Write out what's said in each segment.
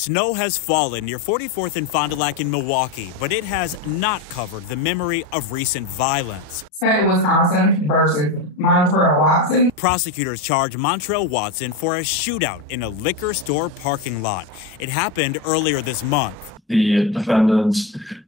Snow has fallen near 44th and Fond du Lac in Milwaukee, but it has not covered the memory of recent violence. St. Wisconsin versus Montrell Watson. Prosecutors charge Montrell Watson for a shootout in a liquor store parking lot. It happened earlier this month. The defendant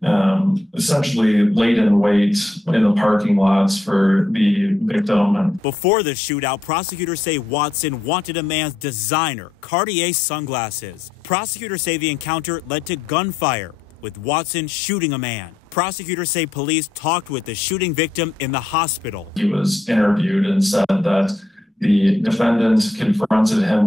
um, essentially laid in wait in the parking lots for the victim. Before the shootout, prosecutors say Watson wanted a man's designer Cartier sunglasses. Prosecutors say the encounter led to gunfire, with Watson shooting a man. Prosecutors say police talked with the shooting victim in the hospital. He was interviewed and said that the defendant confronted him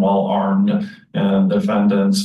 while armed, and the defendant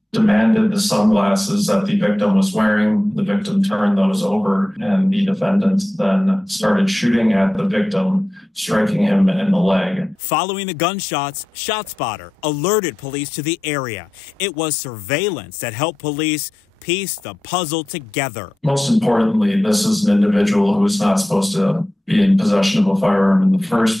demanded the sunglasses that the victim was wearing. The victim turned those over, and the defendant then started shooting at the victim, striking him in the leg. Following the gunshots, ShotSpotter alerted police to the area. It was surveillance that helped police piece the puzzle together. Most importantly, this is an individual who is not supposed to be in possession of a firearm in the first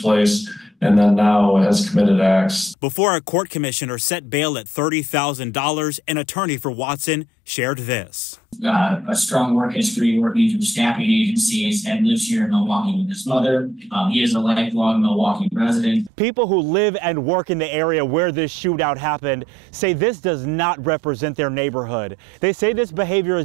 place and then now has committed acts. Before a court commissioner set bail at $30,000, an attorney for Watson shared this. Uh, a strong work history working through staffing agencies and lives here in Milwaukee with his mother. Um, he is a lifelong Milwaukee resident. People who live and work in the area where this shootout happened say this does not represent their neighborhood. They say this behavior is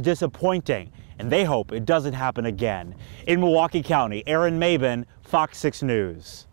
disappointing and they hope it doesn't happen again. In Milwaukee County, Aaron Maben, Fox 6 News.